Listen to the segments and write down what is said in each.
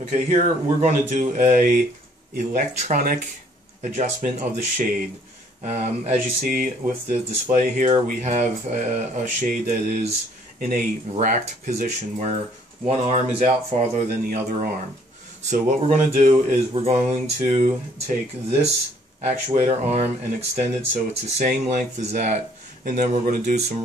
Okay, here we're going to do a electronic adjustment of the shade. Um, as you see with the display here, we have a, a, shade that is in a racked position where one arm is out farther than the other arm. So what we're going to do is we're going to take this actuator arm and extend it so it's the same length as that and then we're going to do some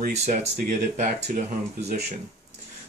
resets to get it back to the home position.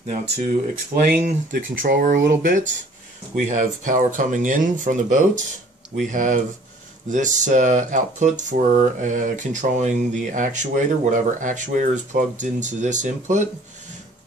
Now to explain the controller a little bit, we have power coming in from the boat. We have this uh, output for uh, controlling the actuator, whatever actuator is plugged into this input.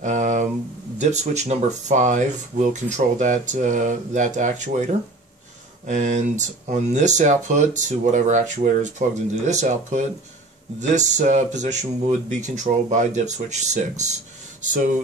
Um, dip switch number 5 will control that, uh, that actuator. And on this output, to whatever actuator is plugged into this output, this uh, position would be controlled by dip switch 6. So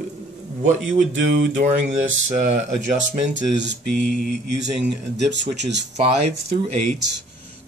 what you would do during this uh, adjustment is be using dip switches 5 through 8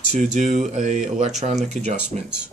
to do a electronic adjustment.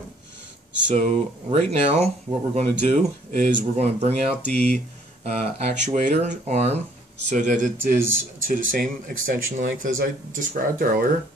So right now what we're going to do is we're going to bring out the uh, actuator arm so that it is to the same extension length as I described earlier.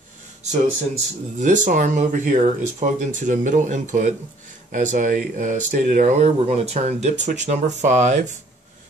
So since this arm over here is plugged into the middle input, as I uh, stated earlier, we're going to turn dip switch number 5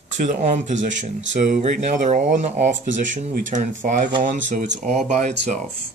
to the on position. So right now they're all in the off position. We turn 5 on so it's all by itself.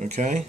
Okay?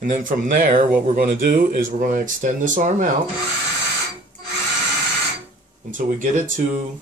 And then from there, what we're going to do is we're going to extend this arm out until we get it to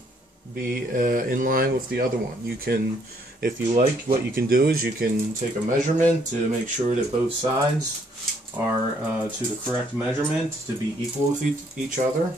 be uh, in line with the other one. You can if you like, what you can do is you can take a measurement to make sure that both sides are uh, to the correct measurement to be equal with each other.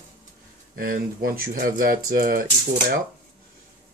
And once you have that uh, equaled out,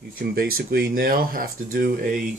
you can basically now have to do a,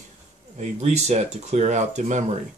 a reset to clear out the memory.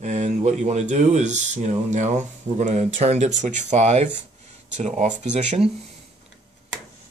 And what you want to do is, you know, now we're going to turn dip switch 5 to the off position.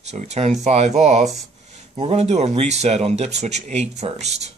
So we turn 5 off we're going to do a reset on dip switch 8 first.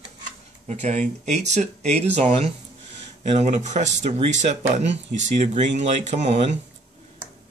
Okay, 8, 8 is on, and I'm going to press the reset button. You see the green light come on,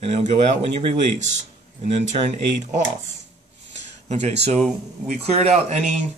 and it'll go out when you release, and then turn 8 off. Okay, so we cleared out any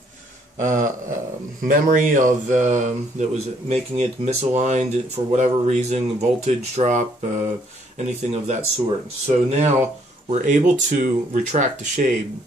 uh, uh, memory of um, that was making it misaligned for whatever reason, voltage drop, uh, anything of that sort. So now we're able to retract the shade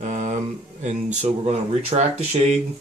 um, and so we're going to retract the shade.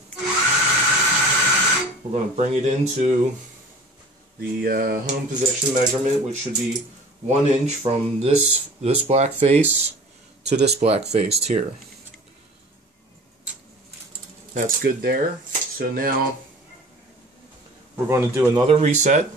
We're going to bring it into the uh, home position measurement, which should be one inch from this this black face to this black face here. That's good there. So now we're going to do another reset.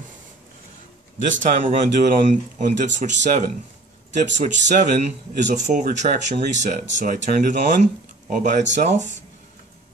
This time we're going to do it on, on dip switch 7 dip switch 7 is a full retraction reset. So I turned it on all by itself,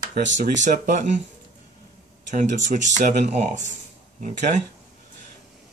press the reset button, turn dip switch 7 off. Okay?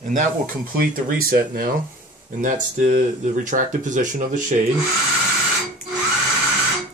And that will complete the reset now. And that's the, the retracted position of the shade.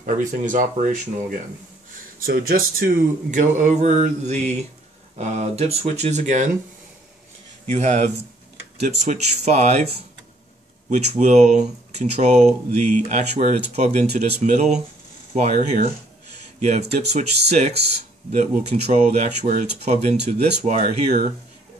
Everything is operational again. So just to go over the uh, dip switches again, you have dip switch 5 which will control the actuator that's plugged into this middle wire here. You have dip switch 6 that will control the actuator that's plugged into this wire here,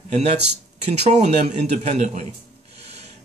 and that's controlling them independently.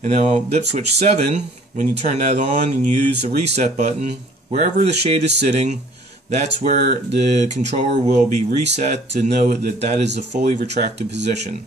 And now dip switch 7, when you turn that on and you use the reset button, wherever the shade is sitting, that's where the controller will be reset to know that that is a fully retracted position.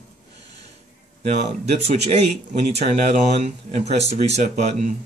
Now, dip switch 8, when you turn that on and press the reset button,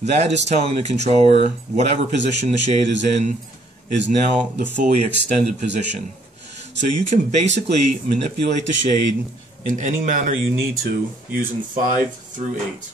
that is telling the controller whatever position the shade is in is now the fully extended position. So you can basically manipulate the shade in any manner you need to using 5 through 8.